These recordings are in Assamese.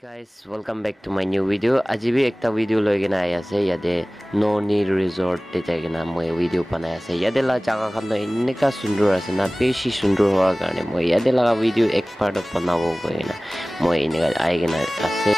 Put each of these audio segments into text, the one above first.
Guys welcome back to my new video' আজি বি একটা ভিডিঅ' লৈ কিনে আহি আছে ইয়াতে ননি ৰিজৰ্টতে যাই কিনে মই ভিডিঅ' বনাই আছে ইয়াতে লগা জাগাখন এনেকুৱা সুন্দৰ আছে না বেছি সুন্দৰ হোৱাৰ কাৰণে মই ইয়াতে লগা ভিডিঅ' এক পাৰ্টত বনাব গৈ কিনে মই এনেকুৱা আহি কিনে আছে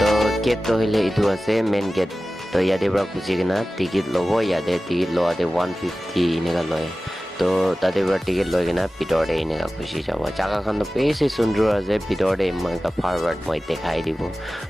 তো গেটটো হ'লে এইটো আছে মেইন গেট তো ইয়াতে পৰা খুচি কিনে টিকেট ল'ব ইয়াতে টিকেট লোৱাতে ওৱান ফিফটি এনেকুৱা লয় তো তাতে পৰা টিকেট লৈ কিনে ভিতৰতে এনেকুৱা খুচি যাব। জাগাখনটো বেছি সুন্দৰ আছে ভিতৰতে এনেকুৱা ফাৰৱাৰ্ড মই দেখাই দিব।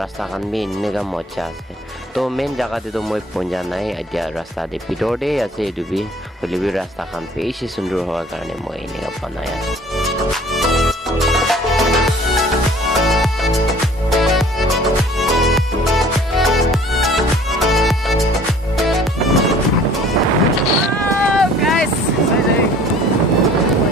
ৰাস্তাখন বি এনেকুৱা মজা আছে। তো মেইন জাগাটোতো মই পঞ্জা নাই এতিয়া ৰাস্তাতে ভিতৰতে আছে এইটো বি। হ'লে বি ৰাস্তাখন বেছি সুন্দৰ হোৱাৰ কাৰণে মই এনেকুৱা বনাই আছোঁ।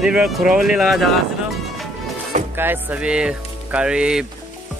नदीबाट खुराउले लगा जग्गा छ काय सबै गाडी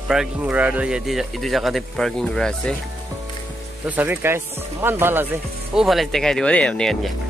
पार्किङ गरेर यदि दुई जग्गा चाहिँ पार्किङ गरेर चाहिँ सबै काय मन भल चाहिँ ऊ भलै देखाइदियो अरे हेर्ने अनि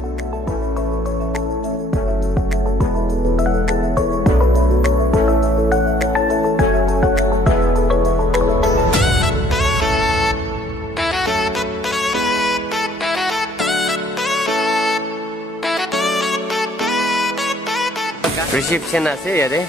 reception ase ya deh.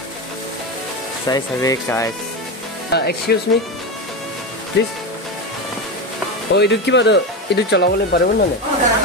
Saya sebagai guys. Excuse me, please. Oh, itu kira tu, itu cila boleh baru mana?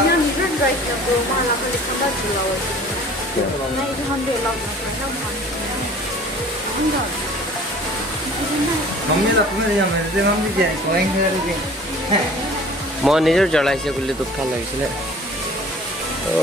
Yang ini guys, yang bawa malam hari kita cila. मैं इधर हम देख रहा हूँ ना कहना मानता हूँ हम जा मम्मी तो पुणे जा मेरे से मम्मी जाएं कोई नहीं आ रही है मॉनिटर चलाई से कुल्ले दुख का लगी थी ना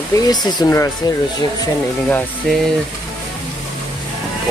बीस सुन रहा से रिसेप्शन इन्हें गासे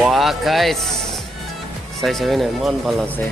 ৱা গাইছ চাই চাবি নাই ইমান ভাল আছে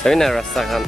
চাবি নাই ৰাস্তাখন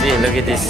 See, look at this.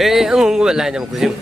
Eh, ang ungu ba lain jam kusim?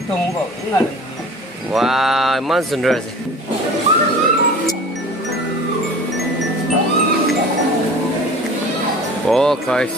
Wow, iman sundar আছে. Oh, guys.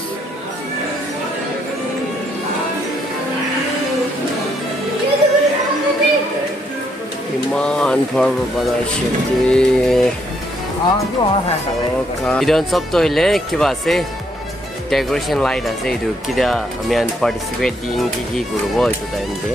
ইমান পৰ্ব বনাইছে ইদন চব তো হলে কিবা আছে ডেকৰেশ্যন লাইট আছে এইটো কিবা আমি আন পাৰ্টিচিপেট দিম কি কি কৰিব এইটো টাইমতে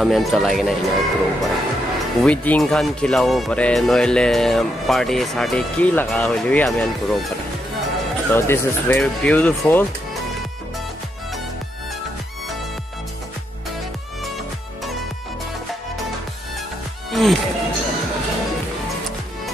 আমি আন চলাই কিনে এনেকুৱা কৰিব পাৰে ৱেডিং খান খিলাব পাৰে নহ'লে পাৰ্টি চাৰ্টি কি লগা হ'লেও আমি আন কৰিব পাৰে So this is very beautiful.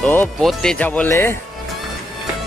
তো পতে যাবলে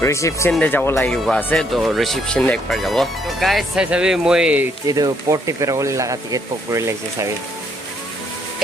ৰিসেপশন দে যাব লাগিব আছে তো ৰিসেপশন দে একবাৰ যাব তো গাইস চাই চাবি মই এইটো পৰ্টি পেৰাবলৈ লগা টিকেট বুক কৰি লাগিছে চাবি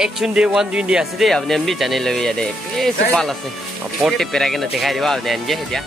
এক চুন্দি ওৱান টুৱেণ্টি আছে দেই আপুনি আমি জানি ল'বি ইয়াতে বেছি ভাল আছে পৰ্টি পেৰাই কিনে দেখাই দিব আপুনি আনি যে এতিয়া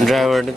driver ni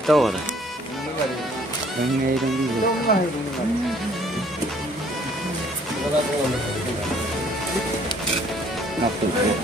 nothing yet.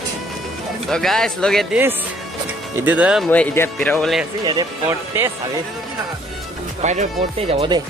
So guys, look at this. Ini tuh mau ide pira boleh sih ada porte sabi. Pada porte jauh deh.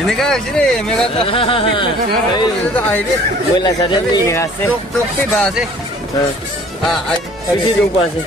Ini kan sini mereka tuh. Ini tuh air ni. Boleh saja ni ini kasih. Tuk tuk si bahasa. Ah, bisi tuh bahasa.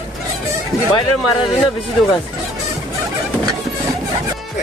Pada marah tuh na bisi tuh kas.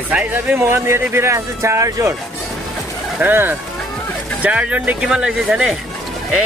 Saya sabi mohon dia ni pira hasil charger. Hah. Charger ni kima lagi sih jadi.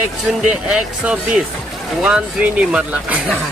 এক চুন্দি একশো বিশ। ওৱান টুৱেণ্টি মাতলা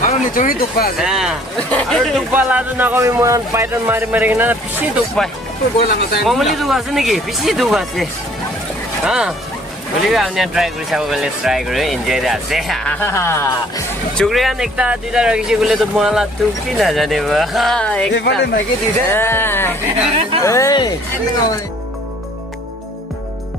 Ano ni Tori tuk pas. আৰু দুখ পালাটো নকবি মই পাইটন মাৰি মাৰি কিনে বেছি দুখ পায়। Tu bola ngasih. মামুলি দুখ আছে নেকি? বেছি দুখ আছে। হা। বুলিবি আপুনি ট্ৰাই কৰি চাব গ'লে ট্ৰাই কৰি এনজয় আছে। চুকুৰীয়ান একটা দুটা ৰাখিছে বোলেতো নাজানিব? Ibadah lagi di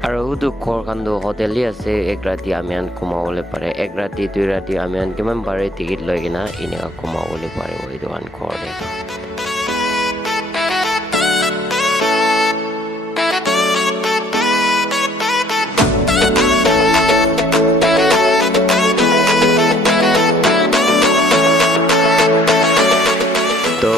আৰু দুখৰখনটো হোটেলেই আছে এক ৰাতি আমি সোমাবলৈ পাৰে এক ৰাতি দুই ৰাতি আমি কিমান পাৰে টিকেট লৈ কিনে এনেকুৱা সোমাবলৈ পাৰিব এইটো আন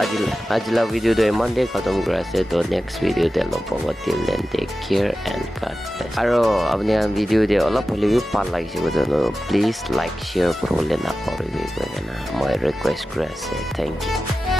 ঘৰতে আজি আজিলা ভিডিঅ'টো ইমানতে খতম কৰি আছে তো নেক্সট ভিডিঅ'তে লগ পাব till then take care and cut আৰু আপুনি ভিডিঅ'তে অলপ হ'লেও ভাল লাগিছে বুজানো প্লিজ লাইক শ্বেয়াৰ কৰিবলৈ নাপাহৰিবি কৈ কিনে মই ৰিকুৱেষ্ট কৰি আছে থেংক ইউ